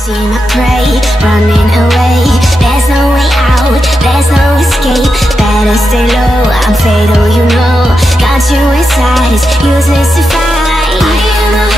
see my prey running away. There's no way out, there's no escape. Better stay low, I'm fatal, you know. Got you inside, it's useless to fight. I am a.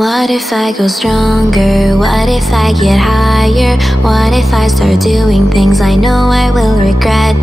What if I go stronger? What if I get higher? What if I start doing things I know I will regret?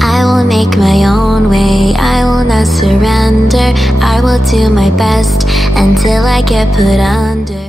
I will make my own way, I will not surrender. I will do my best until I get put under.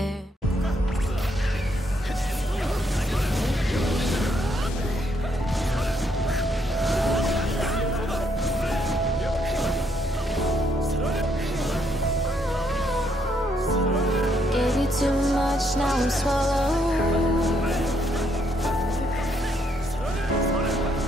Now I'm swallowed.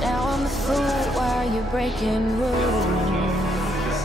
Now I'm a fool, why are you breaking rules?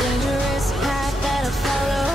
Dangerous path that I follow.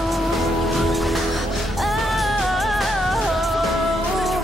Oh,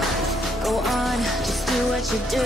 go on, just do what you do.